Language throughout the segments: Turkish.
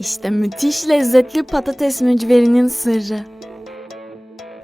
İşte müthiş lezzetli patates mücverinin sırrı.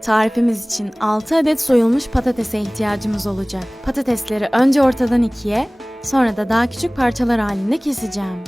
Tarifimiz için 6 adet soyulmuş patatese ihtiyacımız olacak. Patatesleri önce ortadan ikiye, sonra da daha küçük parçalar halinde keseceğim.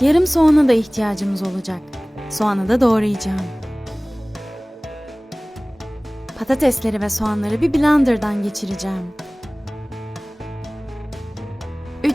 Yarım soğana da ihtiyacımız olacak. Soğanı da doğrayacağım. Patatesleri ve soğanları bir blenderdan geçireceğim.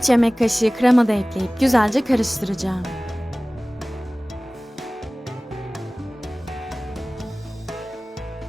3 yemek kaşığı krema da ekleyip güzelce karıştıracağım.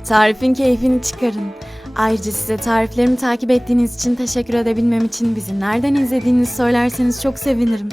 Tarifin keyfini çıkarın. Ayrıca size tariflerimi takip ettiğiniz için teşekkür edebilmem için bizi nereden izlediğinizi söylerseniz çok sevinirim.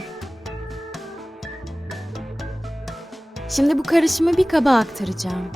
Şimdi bu karışımı bir kaba aktaracağım.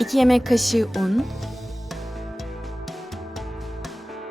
2 yemek kaşığı un,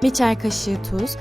1 çay kaşığı tuz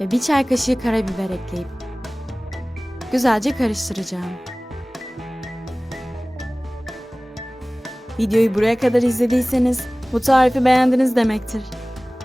ve 1 çay kaşığı karabiber ekleyip güzelce karıştıracağım. Videoyu buraya kadar izlediyseniz bu tarifi beğendiniz demektir.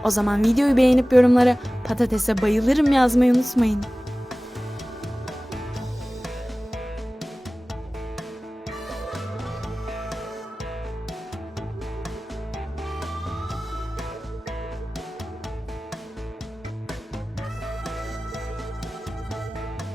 O zaman videoyu beğenip yorumlara patatese bayılırım yazmayı unutmayın.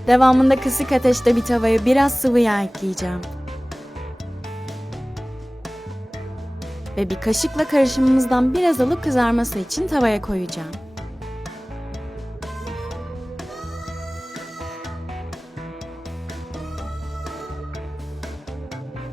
Devamında kısık ateşte bir tavaya biraz sıvı yağ ekleyeceğim. Ve bir kaşıkla karışımımızdan biraz alıp kızarması için tavaya koyacağım.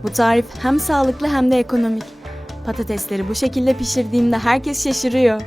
Bu tarif hem sağlıklı hem de ekonomik. Patatesleri bu şekilde pişirdiğimde herkes şaşırıyor.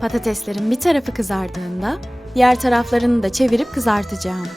Patateslerin bir tarafı kızardığında diğer taraflarını da çevirip kızartacağım.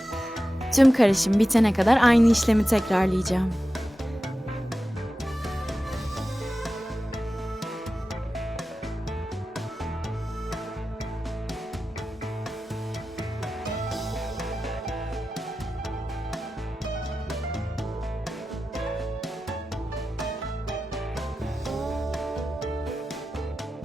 Tüm karışım bitene kadar aynı işlemi tekrarlayacağım.